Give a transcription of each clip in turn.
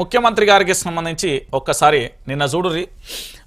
ముఖ్యమంత్రి గారికి సంబంధించి ఒక్కసారి నిన్న చూడురి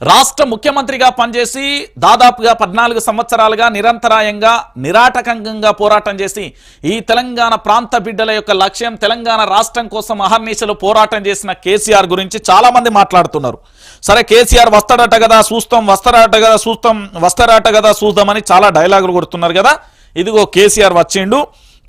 రాష్ట్ర ముఖ్యమంత్రిగా పనిచేసి దాదాపుగా పద్నాలుగు సంవత్సరాలుగా నిరంతరాయంగా నిరాటకంగా పోరాటం చేసి ఈ తెలంగాణ ప్రాంత బిడ్డల యొక్క లక్ష్యం తెలంగాణ రాష్ట్రం కోసం అహర్నిశలు పోరాటం చేసిన కేసీఆర్ గురించి చాలా మంది మాట్లాడుతున్నారు. సరే కేసీఆర్ వస్తాడట కదా చూస్తాం వస్తాడట కదా చూస్తాం వస్తాడట కదా చూద్దామని చాలా డైలాగులు కొడుతున్నారు కదా. ఇదిగో కేసీఆర్ వచ్చిండు.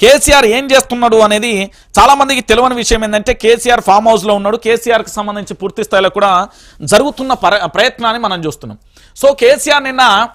కేసీఆర్ ఏం చేస్తున్నాడు అనేది చాలామందికి తెలియని విషయం ఏంటంటే కేసీఆర్ ఫామ్ హౌస్లో ఉన్నాడు. కేసీఆర్కి సంబంధించి పూర్తి స్థాయిలో కూడా జరుగుతున్న పర- ప్రయత్నాన్ని మనం చూస్తున్నాం. సో కేసీఆర్ నిన్న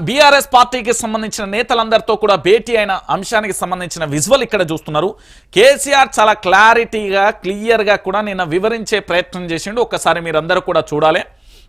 బీఆర్ఎస్ పార్టీకి సంబంధించిన నేతలందరితో కూడా భేటీ అయిన అంశానికి సంబంధించిన విజువల్ ఇక్కడ చూస్తున్నారు. కేసీఆర్ చాలా క్లారిటీగా క్లియర్గా కూడా నిన్న వివరించే ప్రయత్నం చేసిండు. ఒక్కసారి మీరందరూ కూడా చూడాలి.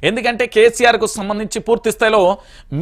ఎందుకంటే కేసీఆర్కు సంబంధించి పూర్తి స్థాయిలో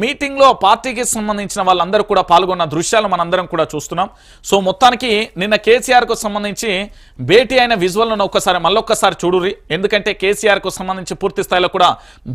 మీటింగ్లో పార్టీకి సంబంధించిన వాళ్ళందరూ కూడా పాల్గొన్న దృశ్యాలు మనందరం కూడా చూస్తున్నాం. సో మొత్తానికి నిన్న కేసీఆర్కు సంబంధించి భేటీ అయిన విజువల్ను ఒక్కసారి మళ్ళొక్కసారి చూడురి ఎందుకంటే కేసీఆర్కు సంబంధించి పూర్తి స్థాయిలో కూడా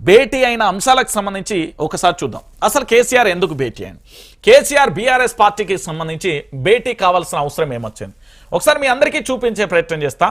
భేటీ అయిన అంశాలకు సంబంధించి ఒకసారి చూద్దాం. అసలు కేసీఆర్ ఎందుకు భేటీ అయింది కేసీఆర్ బీఆర్ఎస్ పార్టీకి సంబంధించి భేటీ కావాల్సిన అవసరం ఏమొచ్చింది? ఒకసారి మీ అందరికీ చూపించే ప్రయత్నం చేస్తా.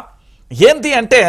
ఏంటి అంటే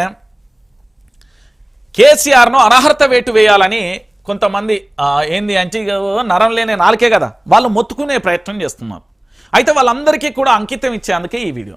కేసీఆర్ను అనర్హత వేటు వేయాలని కొంతమంది ఏంది అంటే నరం లేని నాలుకే కదా వాళ్ళు మొత్తుకునే ప్రయత్నం చేస్తున్నారు. అయితే వాళ్ళందరికీ కూడా అంకితం ఇచ్చేందుకే ఈ వీడియో.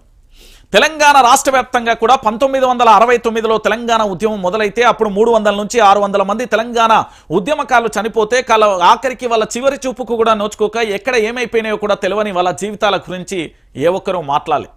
తెలంగాణ రాష్ట్ర వ్యాప్తంగా కూడా పంతొమ్మిది వందల అరవై తొమ్మిదిలో తెలంగాణ ఉద్యమం మొదలైతే అప్పుడు మూడు వందల నుంచి ఆరు వందల మంది తెలంగాణ ఉద్యమకారులు చనిపోతే కాల ఆఖరికి వాళ్ళ చివరి చూపుకు కూడా నోచుకోక ఎక్కడ ఏమైపోయినాయో కూడా తెలియని వాళ్ళ జీవితాల గురించి ఏ ఒక్కరూ మాట్లాడలేదు.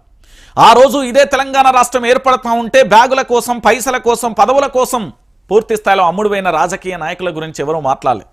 ఆ రోజు ఇదే తెలంగాణ రాష్ట్రం ఏర్పడుతూ ఉంటే బ్యాగుల కోసం పైసల కోసం పదవుల కోసం పూర్తి స్థాయిలో అమ్ముడుపోయిన రాజకీయ నాయకుల గురించి ఎవరూ మాట్లాడలేదు.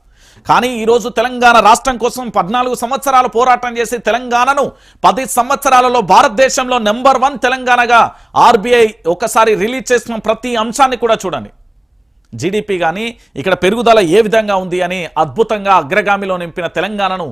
కానీ ఈరోజు తెలంగాణ రాష్ట్రం కోసం పద్నాలుగు సంవత్సరాలు పోరాటం చేసి తెలంగాణను పది సంవత్సరాలలో భారతదేశంలో నెంబర్ వన్ తెలంగాణగా ఆర్బీఐ ఒకసారి రిలీజ్ చేసిన ప్రతి అంశాన్ని కూడా చూడండి. జీడిపి కానీ ఇక్కడ పెరుగుదల ఏ విధంగా ఉంది అని అద్భుతంగా అగ్రగామిలో నింపిన తెలంగాణను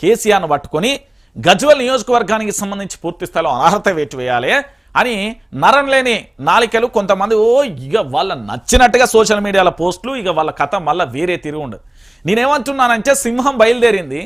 కేసీఆర్ను పట్టుకొని గజ్వల్ నియోజకవర్గానికి సంబంధించి పూర్తి స్థాయిలో అనర్హత వేటు వేయాలి. అని నరం లేని నాలికలు కొంతమంది ఓ ఇక వాళ్ళ నచ్చినట్టుగా సోషల్ మీడియాలో పోస్టులు ఇక వాళ్ళ కథ మళ్ళీ వేరే తిరిగి ఉండదు నేనేమంటున్నానంటే సింహం బయలుదేరింది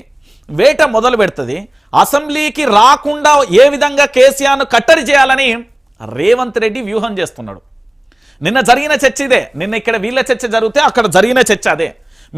వేట మొదలు పెడుతుంది అసెంబ్లీకి రాకుండా ఏ విధంగా కేసీఆర్ను కట్టడి చేయాలని రేవంత్ రెడ్డి వ్యూహం చేస్తున్నాడు. నిన్న జరిగిన చర్చ ఇదే నిన్న ఇక్కడ వీళ్ళ చర్చ జరిగితే అక్కడ జరిగిన చర్చ అదే.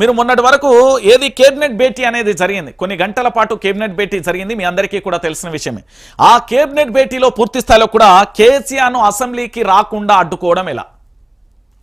మీరు మొన్నటి వరకు ఏది కేబినెట్ భేటీ అనేది జరిగింది. కొన్ని గంటల పాటు కేబినెట్ భేటీ జరిగింది. మీ అందరికీ కూడా తెలిసిన విషయమే. ఆ కేబినెట్ భేటీలో పూర్తి స్థాయిలో కూడా కేసీఆర్ను అసెంబ్లీకి రాకుండా అడ్డుకోవడం ఎలా?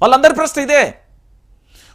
వాళ్ళందరి ప్రశ్న ఇదే.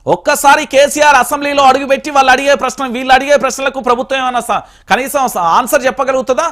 ఒక్కసారి కేసీఆర్ అసెంబ్లీలో అడుగుపెట్టి వాళ్ళు అడిగే ప్రశ్న వీళ్ళు అడిగే ప్రశ్నలకు ప్రభుత్వం ఏమైనా కనీసం ఆన్సర్ చెప్పగలుగుతుందా?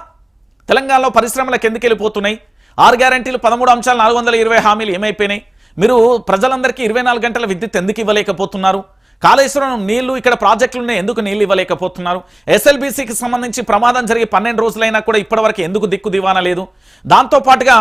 తెలంగాణలో పరిశ్రమలకు ఎందుకు వెళ్ళిపోతున్నాయి. ఆరు గ్యారంటీలు పదమూడు అంశాలు నాలుగు ఇరవై హామీలు ఏమైపోయినాయి? మీరు ప్రజలందరికీ ఇరవై నాలుగు గంటల విద్యుత్ ఎందుకు ఇవ్వలేకపోతున్నారు? కాళేశ్వరం నీళ్ళు ఇక్కడ ప్రాజెక్టులు ఉన్నాయి ఎందుకు నీళ్ళు ఇవ్వలేకపోతున్నారు? ఎస్ఎల్బీసీకి సంబంధించి ప్రమాదం జరిగి పన్నెండు రోజులైనా కూడా ఇప్పటివరకు ఎందుకు దిక్కు దివాన లేదు? దాంతో పాటుగా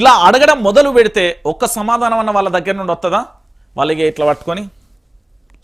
ఇలా అడగడం మొదలు పెడితే ఒక్క సమాధానం అన్న వాళ్ళ దగ్గర నుండి వస్తుందా వాళ్ళకి ఇట్లా పట్టుకొని?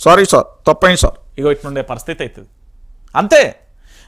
సారీ సార్ తప్పైంది సార్ ఇగో ఇట్లుండే పరిస్థితి అవుతుంది అంతే.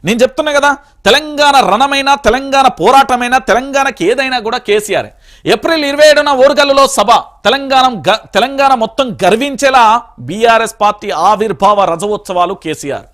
నేను చెప్తున్నా కదా తెలంగాణ రణమైన తెలంగాణ పోరాటమైన తెలంగాణకి ఏదైనా కూడా కేసీఆర్ ఏప్రిల్ ఇరవై ఏడున ఓరుగల్లులో సభ. తెలంగాణ గ- తెలంగాణ మొత్తం గర్వించేలా బీఆర్ఎస్ పార్టీ ఆవిర్భావ రజవోత్సవాలు కేసీఆర్.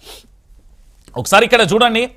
ఒకసారి ఇక్కడ చూడండి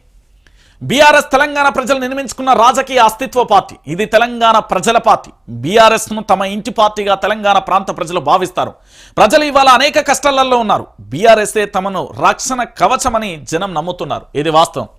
బీఆర్ఎస్ తెలంగాణ ప్రజలు నిర్మించుకున్న రాజకీయ అస్తిత్వ పార్టీ. ఇది తెలంగాణ ప్రజల పార్టీ. బీఆర్ఎస్ను తమ ఇంటి పార్టీగా తెలంగాణ ప్రాంత ప్రజలు భావిస్తారు. ప్రజలు ఇవాళ అనేక కష్టాలలో ఉన్నారు. బీఆర్ఎస్ తమను రక్షణ కవచమని జనం నమ్ముతున్నారు. ఇది వాస్తవం.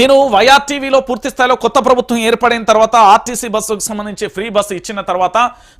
నేను వైఆర్ టీవీలో పూర్తి స్థాయిలో కొత్త ప్రభుత్వం ఏర్పడిన తర్వాత ఆర్టీసీ బస్సుకు సంబంధించి ఫ్రీ బస్సు ఇచ్చిన తర్వాత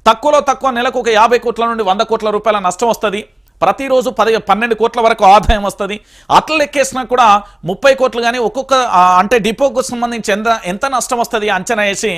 తక్కువలో తక్కువ నెలకు ఒక యాభై కోట్ల నుండి వంద కోట్ల రూపాయల నష్టం వస్తుంది. ప్రతిరోజు పది పన్నెండు కోట్ల వరకు ఆదాయం వస్తుంది. అట్లా లెక్కేసినా కూడా ముప్పై కోట్లు కానీ ఒక్కొక్క అంటే డిపోకు సంబంధించి ఎంత ఎంత నష్టం వస్తుంది అంచనా వేసి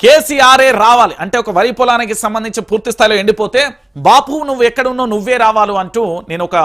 కేసీఆర్ఏ రావాలి. అంటే ఒక వరి పొలానికి సంబంధించి పూర్తి స్థాయిలో ఎండిపోతే బాపు నువ్వు ఎక్కడున్నో నువ్వే రావాలి అంటూ నేను ఒక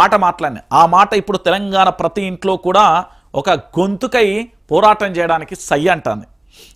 మాట మాట్లాడిన. ఆ మాట ఇప్పుడు తెలంగాణ ప్రతి ఇంట్లో కూడా ఒక గొంతుకై పోరాటం చేయడానికి సై అంటాను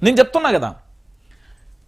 నేను చెప్తున్నా కదా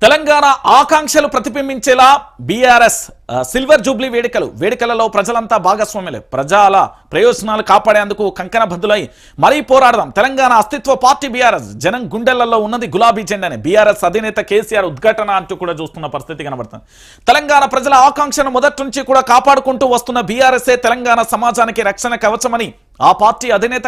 తెలంగాణ ఆకాంక్షలు ప్రతిబింబించేలా బీఆర్ఎస్ సిల్వర్ జూబ్లీ వేడుకలు. వేడుకలలో ప్రజలంతా భాగస్వామ్యులే ప్రజల ప్రయోజనాలు కాపాడేందుకు కంకణబద్దులై మరీ పోరాడదాం. తెలంగాణ అస్తిత్వ పార్టీ బీఆర్ఎస్. జనం గుండెలలో ఉన్నది గులాబీ జెండానే. బీఆర్ఎస్ అధినేత కేసీఆర్ ఉద్ఘాటన అంటూ కూడా చూస్తున్న పరిస్థితి కనబడుతుంది. తెలంగాణ ప్రజల ఆకాంక్షను మొదటి నుంచి కూడా కాపాడుకుంటూ వస్తున్న బీఆర్ఎస్ఏ తెలంగాణ సమాజానికి రక్షణ కవచమని ఆ పార్టీ అధినేత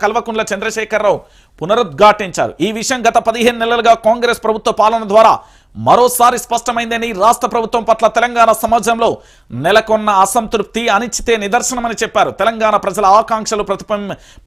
కల్వకుంట్ల చంద్రశేఖరరావు పునరుద్ఘాటించారు. ఈ విషయం గత పదిహేను నెలలుగా కాంగ్రెస్ ప్రభుత్వ పాలన ద్వారా మరోసారి స్పష్టమైందని రాష్ట్ర ప్రభుత్వం పట్ల తెలంగాణ సమాజంలో నెలకొన్న అసంతృప్తి అనిశ్చితే నిదర్శనమని చెప్పారు. తెలంగాణ ప్రజల ఆకాంక్షలు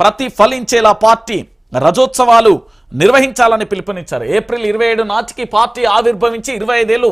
ప్రతిఫలించేలా పార్టీ రజోత్సవాలు నిర్వహించాలని పిలుపునిచ్చారు. ఏప్రిల్ ఇరవై ఏడు నాటికి పార్టీ ఆవిర్భవించి ఇరవై ఐదేళ్ళు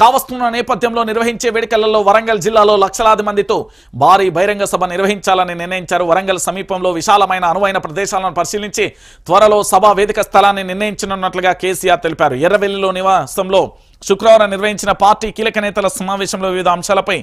కావస్తున్న నేపథ్యంలో నిర్వహించే వేడుకలలో వరంగల్ జిల్లాలో లక్షలాది మందితో భారీ బహిరంగ సభ నిర్వహించాలని నిర్ణయించారు. వరంగల్ సమీపంలో విశాలమైన అనువైన ప్రదేశాలను పరిశీలించి త్వరలో సభా వేదిక స్థలాన్ని నిర్ణయించనున్నట్లుగా కేసీఆర్ తెలిపారు. ఎర్రవెల్లిలో నివాసంలో శుక్రవారం నిర్వహించిన పార్టీ కీలక నేతల సమావేశంలో వివిధ అంశాలపై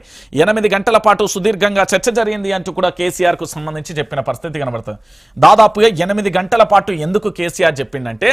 ఎనిమిది గంటల పాటు సుదీర్ఘంగా చర్చ జరిగింది అంటూ కూడా కేసీఆర్కు సంబంధించి చెప్పిన పరిస్థితి కనబడుతుంది. దాదాపుగా ఎనిమిది గంటల పాటు ఎందుకు కేసీఆర్ చెప్పిండంటే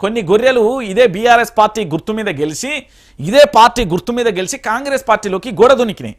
కొన్ని గొర్రెలు ఇదే బీఆర్ఎస్ పార్టీ గుర్తు మీద గెలిచి ఇదే పార్టీ గుర్తు మీద గెలిచి కాంగ్రెస్ పార్టీలోకి గోడ దునికినాయి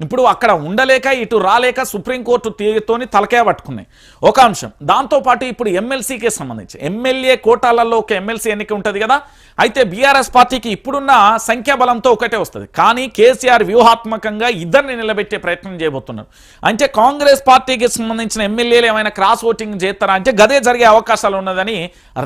ఇప్పుడు అక్కడ ఉండలేక ఇటు రాలేక సుప్రీంకోర్టు తీరుతోని తలకే పట్టుకున్నాయి. ఒక అంశం దాంతోపాటు ఇప్పుడు ఎమ్మెల్సీకి సంబంధించి ఎమ్మెల్యే కోటాలలో ఒక ఎమ్మెల్సీ ఎన్నిక ఉంటుంది కదా అయితే బీఆర్ఎస్ పార్టీకి ఇప్పుడున్న సంఖ్యాబలంతో ఒకటే వస్తుంది. కానీ కేసీఆర్ వ్యూహాత్మకంగా ఇద్దరిని నిలబెట్టే ప్రయత్నం చేయబోతున్నారు. అంటే కాంగ్రెస్ పార్టీకి సంబంధించిన ఎమ్మెల్యేలు ఏమైనా క్రాస్ ఓటింగ్ చేస్తారా? అంటే గదే జరిగే అవకాశాలు ఉన్నదని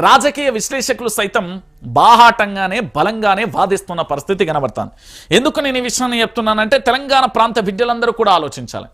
రాజకీయ విశ్లేషకులు సైతం బాహాటంగానే బలంగానే వాదిస్తున్న పరిస్థితి కనబడతాను ఎందుకు నేను ఈ విషయాన్ని చెప్తున్నానంటే తెలంగాణ ప్రాంత బిడ్డలందరూ కూడా ఆలోచించాలి.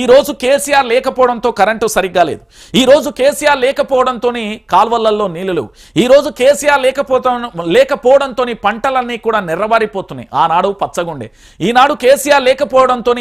ఈ రోజు కేసీఆర్ లేకపోవడంతో కరెంటు సరిగ్గా లేదు. ఈ రోజు కేసీఆర్ లేకపోవడంతో కాల్వలలో నీళ్ళు లేవు. ఈ రోజు కేసీఆర్ లేకపోవడం లేకపోవడంతో పంటలన్నీ కూడా నెర్రబారిపోతున్నాయి ఆనాడు పచ్చగుండే. ఈనాడు కేసీఆర్ లేకపోవడంతో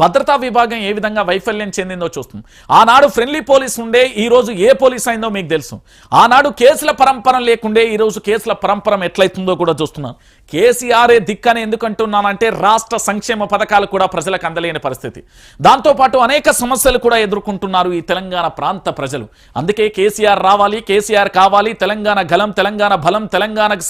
భద్రతా విభాగం ఏ విధంగా వైఫల్యం చెందిందో చూస్తుంది ఆనాడు ఫ్రెండ్లీ పోలీస్ ఉండే ఈరోజు ఏ పోలీస్ అయిందో మీకు తెలుసు. ఆనాడు కేసుల పరంపర లేకుండే ఈరోజు కేసుల పరంపరం ఎట్లయితుందో కూడా చూస్తున్నాను కేసీఆరే దిక్కని ఎందుకంటున్నానంటే రాష్ట్ర సంక్షేమ పథకాలు కూడా ప్రజలకు అందలేని పరిస్థితి. దాంతోపాటు అనేక సమస్యలు కూడా ఎదుర్కొంటున్నారు ఈ తెలంగాణ ప్రాంత ప్రజలు. అందుకే కేసీఆర్ రావాలి కేసీఆర్ కావాలి తెలంగాణ గలం తెలంగాణ బలం తెలంగాణకు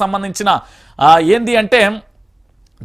సంబంధించిన ఏంది అంటే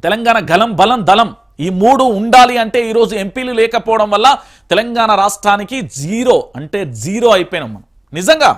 తెలంగాణ గలం బలం దళం ఈ మూడు ఉండాలి అంటే ఈరోజు ఎంపీలు లేకపోవడం వల్ల తెలంగాణ రాష్ట్రానికి జీరో అంటే జీరో అయిపోయినాం మనం. నిజంగా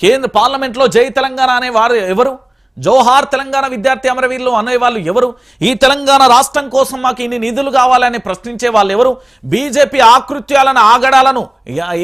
కేంద్ర పార్లమెంట్లో జై తెలంగాణ అనే వారు ఎవరు? జోహార్ తెలంగాణ విద్యార్థి అమరవీరులు అనే వాళ్ళు ఎవరు? ఈ తెలంగాణ రాష్ట్రం కోసం మాకు ఇన్ని నిధులు కావాలని ప్రశ్నించే వాళ్ళు ఎవరు? బీజేపీ ఆకృత్యాలను ఆగడాలను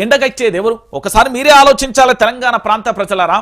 ఎండగచ్చేది ఎవరు? ఒకసారి మీరే ఆలోచించాలి తెలంగాణ ప్రాంత ప్రజలరా.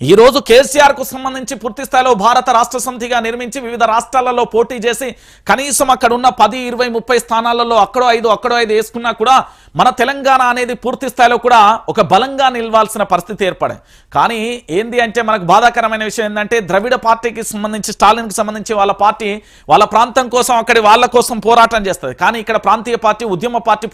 ఈరోజు కేసీఆర్కు కేసీఆర్కు సంబంధించి పూర్తి స్థాయిలో భారత రాష్ట్ర సమితిగా నిర్మించి వివిధ రాష్ట్రాలలో పోటీ చేసి కనీసం అక్కడ ఉన్న పది ఇరవై ముప్పై స్థానాలలో అక్కడో ఐదు అక్కడో ఐదు వేసుకున్నా కూడా మన తెలంగాణ అనేది పూర్తి స్థాయిలో కూడా ఒక బలంగా నిలవాల్సిన పరిస్థితి ఏర్పడే. కానీ ఏంది అంటే మనకు బాధాకరమైన విషయం ఏంటంటే ద్రవిడ పార్టీకి సంబంధించి స్టాలిన్కి సంబంధించి వాళ్ళ పార్టీ వాళ్ళ ప్రాంతం కోసం అక్కడి వాళ్ళ కోసం పోరాటం చేస్తుంది. కానీ ఇక్కడ ప్రాంతీయ పార్టీ ఉద్యమ పార్టీ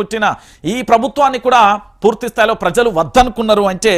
పుట్టిన ఈ ప్రభుత్వాన్ని కూడా పూర్తి స్థాయిలో ప్రజలు వద్దనుకున్నారు అంటే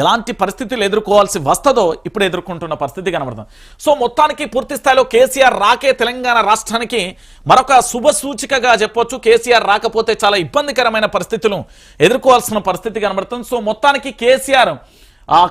ఎలాంటి పరిస్థితులు ఎదుర్కోవాల్సి వస్తుందో ఇప్పుడు ఎదుర్కొంటున్న పరిస్థితి కనబడుతుంది. సో మొత్తానికి పూర్తి స్థాయిలో కేసీఆర్ రాకే తెలంగాణ రాష్ట్రానికి మరొక శుభ సూచికగా చెప్పొచ్చు. కేసీఆర్ రాకపోతే చాలా ఇబ్బందికరమైన పరిస్థితులు ఎదుర్కోవాల్సిన పరిస్థితి కనబడుతుంది. సో మొత్తానికి కేసీఆర్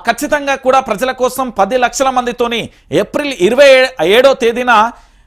ఖచ్చితంగా కూడా ప్రజల కోసం పది లక్షల మందితోని ఏప్రిల్ ఇరవై ఏడో తేదీన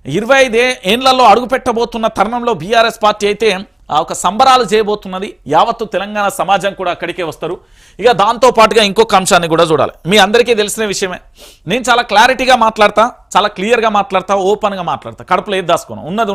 ఇరవై ఐదు ఏండ్లలో అడుగుపెట్టబోతున్న తరుణంలో బీఆర్ఎస్ పార్టీ అయితే ఆ ఒక సంబరాలు చేయబోతున్నది యావత్తు తెలంగాణ సమాజం కూడా అక్కడికే వస్తారు. ఇక దాంతో పాటుగా ఇంకొక అంశాన్ని కూడా చూడాలి. మీ అందరికీ తెలిసిన విషయమే. నేను చాలా క్లారిటీగా మాట్లాడతా చాలా క్లియర్గా మాట్లాడతా ఓపెన్గా మాట్లాడతా. కడుపులో ఏది దాచుకోను? ఉన్నది